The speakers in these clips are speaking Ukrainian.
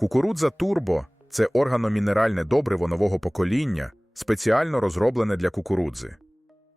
Кукурудза турбо це органомінеральне добриво нового покоління, спеціально розроблене для кукурудзи.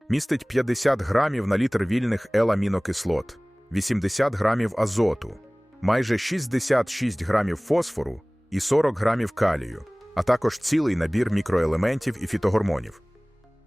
Містить 50 грамів на літр вільних L-амінокислот, 80 грамів азоту, майже 66 грамів фосфору і 40 грамів калію, а також цілий набір мікроелементів і фітогормонів.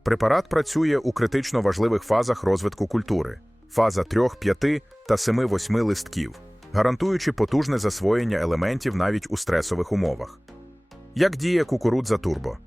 Препарат працює у критично важливих фазах розвитку культури фаза 3, 5 та 7-8 листків, гарантуючи потужне засвоєння елементів навіть у стресових умовах. Як діє кукурудза турбо?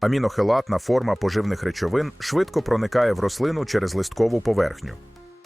Амінохелатна форма поживних речовин швидко проникає в рослину через листкову поверхню.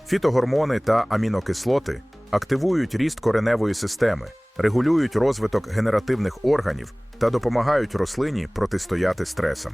Фітогормони та амінокислоти активують ріст кореневої системи, регулюють розвиток генеративних органів та допомагають рослині протистояти стресам.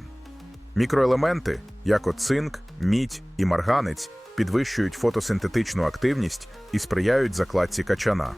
Мікроелементи, як от цинк, мідь і марганець, підвищують фотосинтетичну активність і сприяють закладці качана.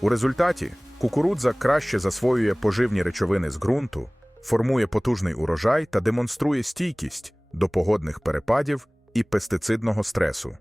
У результаті кукурудза краще засвоює поживні речовини з ґрунту, формує потужний урожай та демонструє стійкість до погодних перепадів і пестицидного стресу.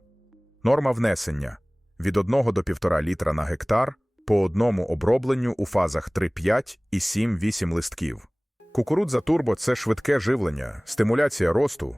Норма внесення від 1 до 1,5 літра на гектар по одному обробленню у фазах 3-5 і 7-8 листків. Кукурудза турбо це швидке живлення, стимуляція росту